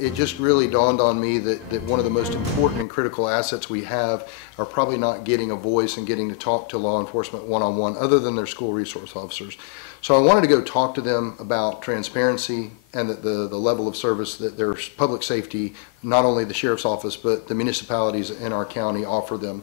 it just really dawned on me that, that one of the most important and critical assets we have are probably not getting a voice and getting to talk to law enforcement one-on-one, other than their school resource officers. So I wanted to go talk to them about transparency and that the, the level of service that their public safety, not only the sheriff's office, but the municipalities in our county offer them.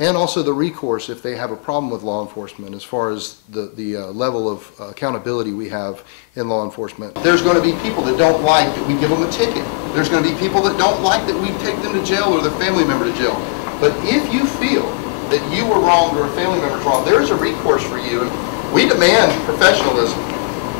And also the recourse if they have a problem with law enforcement as far as the, the uh, level of accountability we have in law enforcement. There's going to be people that don't like that we give them a ticket. There's going to be people that don't like that we take them to jail or their family member to jail. But if you feel that you were wronged or a family member's wrong, there is a recourse for you. We demand professionalism.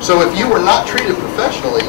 So if you were not treated professionally,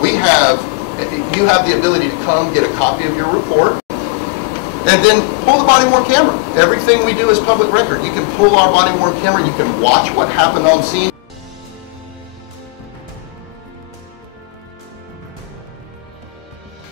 we have, you have the ability to come get a copy of your report and then pull the body worn camera. Everything we do is public record. You can pull our body worn camera, you can watch what happened on scene.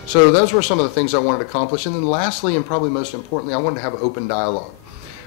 So those were some of the things I wanted to accomplish. And then lastly, and probably most importantly, I wanted to have open dialogue.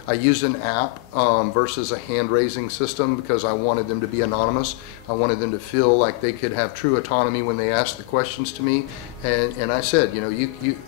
I used an app um, versus a hand-raising system because I wanted them to be anonymous. I wanted them to feel like they could have true autonomy when they asked the questions to me. And, and I said, you know, you, you,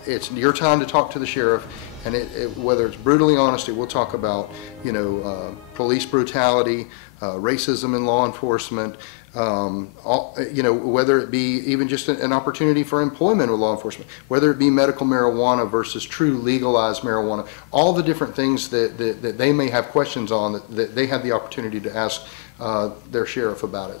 it's your time to talk to the sheriff, and it, it, whether it's brutally honesty, we'll talk about, you know, uh, police brutality, uh, racism in law enforcement, um, all, you know, whether it be even just an, opportunity for employment with law enforcement, whether it be medical marijuana versus true legalized marijuana, all the different things that, that, that they may have questions on that, that they have the opportunity to ask uh, their sheriff about it.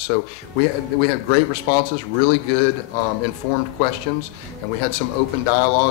So we had, we had great responses, really good um, informed questions, and we had some open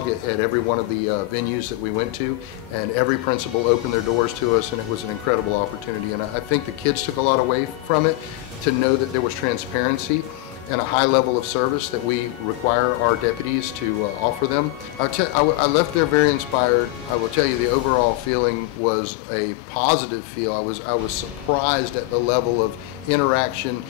dialogue at, at every one of the uh, venues that we went to, and every principal opened their doors to us, and it was an incredible opportunity. And I, I think the kids took a lot away from it to know that there was transparency and a high level of service that we require our deputies to uh, offer them. I, I left there very inspired. I will tell you the overall feeling was a positive feel. I was, I was surprised at the level of interaction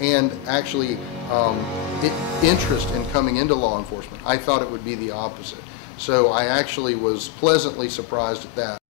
and actually um, interest in coming into law enforcement. I thought it would be the opposite. So I actually was pleasantly surprised at that.